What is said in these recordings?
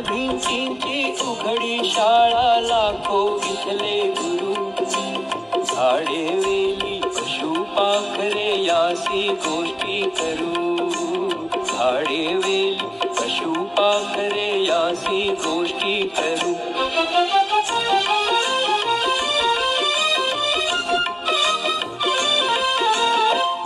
भिंतींची उघडी शाळा लाखो इथले गुरु झाडे वेली पशु पाखरे यासी गोष्टी करू. झाडे वेली पशु यासी गोष्टी करू.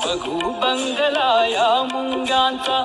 बघू बंगला या मुंग्यांचा.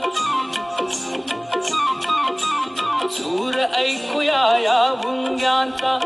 ऐकूया या भुंग्यांचा.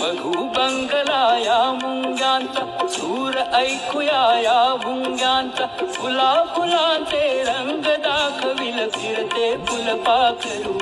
बघू बंगला या मुंग्यांचा. सूर ऐकूया या भुंग्यांचा. फुला फुलांचे रंग दाखविल फिरते फुलपाखरू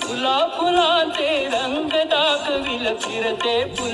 फुला फुलांचे रंग दाखविल फिरते फुल